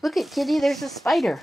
Look at Kitty, there's a spider.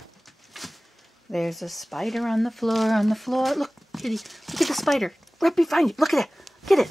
There's a spider on the floor, on the floor. Look, Kitty, look at the spider. Right behind you. Look at it. Get it.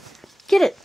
Get it.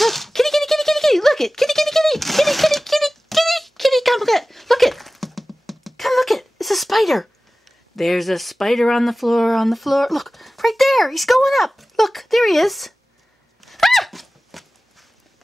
Look, kitty, kitty, kitty, kitty, kitty. Look it. Kitty, kitty, kitty. Kitty, kitty, kitty, kitty, kitty. Come look at Look it. Come look it. It's a spider. There's a spider on the floor, on the floor. Look, right there. He's going up. Look, there he is. Ah!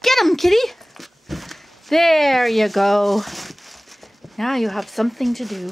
Get him, kitty. There you go. Now you have something to do.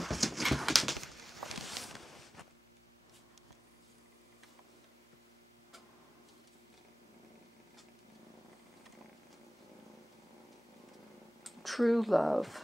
True love.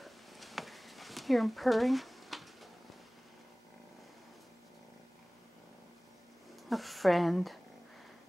Hear him purring. A friend.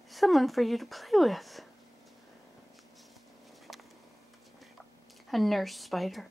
Someone for you to play with. A nurse spider.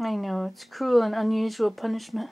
I know, it's cruel and unusual punishment.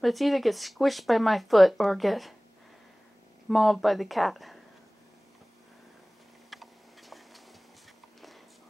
But it's either get squished by my foot or get mauled by the cat.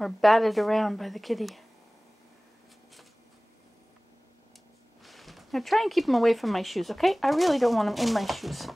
Or batted around by the kitty. Now try and keep them away from my shoes, okay? I really don't want them in my shoes.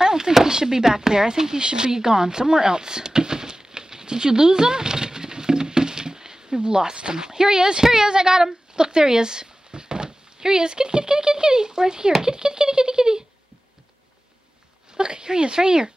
I don't think he should be back there. I think he should be gone somewhere else. Did you lose him? We've lost him. Here he is. Here he is. I got him. Look, there he is. Here he is. Kitty, kitty, kitty, kitty, kitty. Right here. Kitty, kitty, kitty, kitty, kitty. Look, here he is. Right here.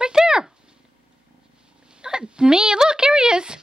Right there. Not me. Look, here he is.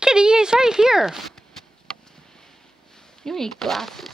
Kitty, he's right here. You need glasses.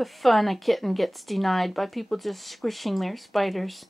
The fun a kitten gets denied by people just squishing their spiders.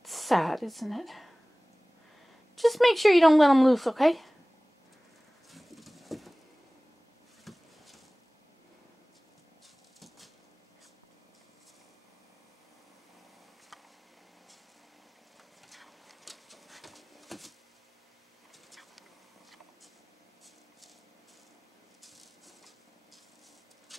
It's sad, isn't it? Just make sure you don't let them loose, okay?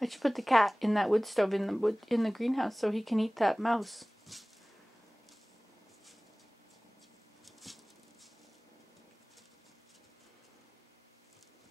I should put the cat in that wood stove in the wood in the greenhouse so he can eat that mouse.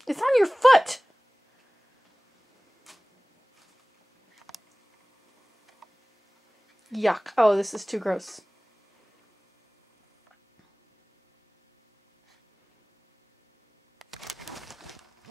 It's on your foot. Yuck. Oh, this is too gross.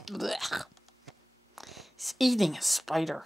Blech. He's eating a spider.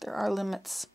There are limits.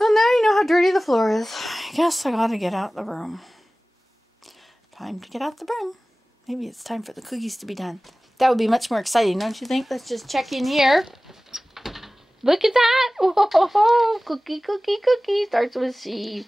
Well, now you know how dirty the floor is. I guess I gotta get out the room. Time to get out the broom. Maybe it's time for the cookies to be done. That would be much more exciting, don't you think? Let's just check in here. Look at that! Whoa, cookie, cookie, cookie. Starts with C.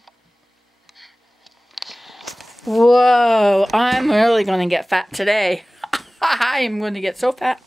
Whoa, I'm really going to get fat today. I am going to get so fat.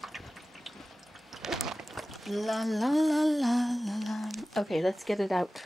La la la la la la. Okay, let's get it out.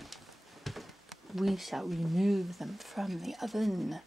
We shall remove them from the oven.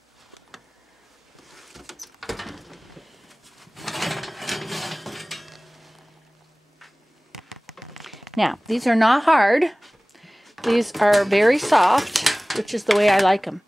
Now, these are not hard. These are very soft, which is the way I like them.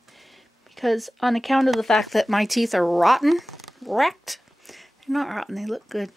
Because on account of the fact that my teeth are rotten, wrecked, they're not rotten, they look good.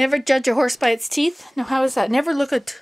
Never judge a horse by its teeth. No, how is that? Never look at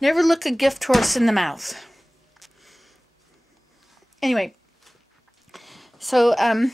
never look a gift horse in the mouth. Anyway, so um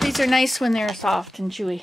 These are nice when they're soft and chewy.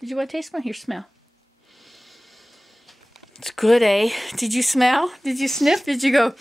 Did you want to taste one? Here, smell. It's good, eh? Did you smell? Did you sniff? Did you go,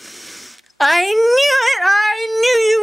I knew it! I knew you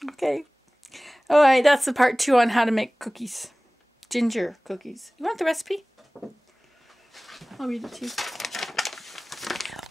would! okay. Oh, Alright, that's the part two on how to make cookies. Ginger cookies. You want the recipe? I'll read it to you.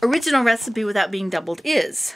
Original recipe without being doubled is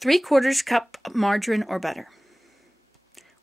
3 quarters cup margarine or butter,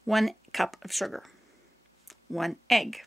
1 cup of sugar, 1 egg,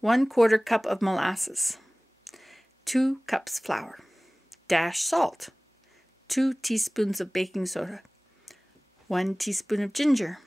1 quarter cup of molasses, 2 cups flour, dash salt, 2 teaspoons of baking soda, 1 teaspoon of ginger,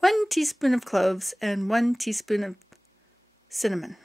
1 teaspoon of cloves, and 1 teaspoon of cinnamon.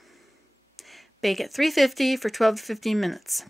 Bake at 350 for 12 to 15 minutes.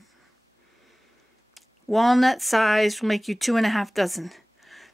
Walnut size will make you two and a half dozen.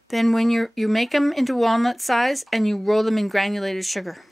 Then when you you make them into walnut size and you roll them in granulated sugar.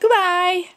Goodbye!